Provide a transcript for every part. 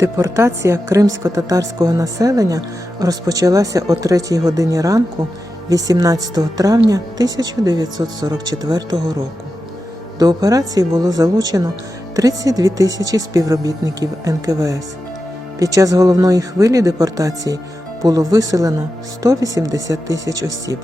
Депортація кримсько-татарського населення розпочалася о 3 годині ранку 18 травня 1944 року. До операції було залучено 32 тисячі співробітників НКВС. Під час головної хвилі депортації було виселено 180 тисяч осіб.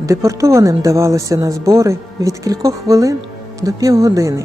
Депортованим давалося на збори від кількох хвилин до півгодини.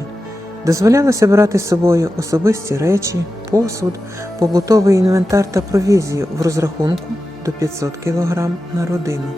Дозволялося брати з собою особисті речі, посуд, побутовий інвентар та провізію в розрахунку до 500 кг на родину.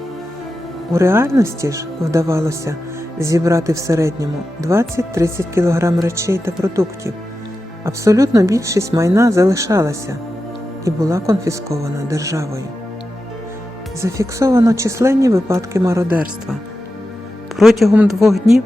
У реальності ж вдавалося зібрати в середньому 20-30 кг речей та продуктів. Абсолютно більшість майна залишалася і була конфіскована державою. Зафіксовано численні випадки мародерства. Протягом двох днів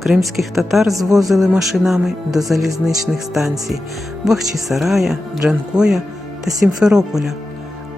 кримських татар звозили машинами до залізничних станцій Бахчисарая, Джанкоя та Сімферополя,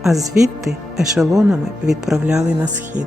а звідти ешелонами відправляли на схід.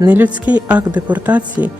Нелюдський акт депортації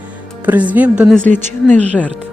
призвів до незліченних жертв.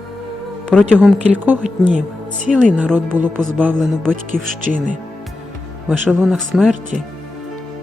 Протягом кількох днів цілий народ було позбавлено батьківщини. В ешелонах смерті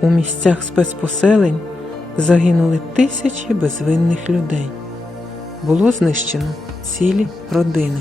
у місцях спецпоселень загинули тисячі безвинних людей. Було знищено цілі родини.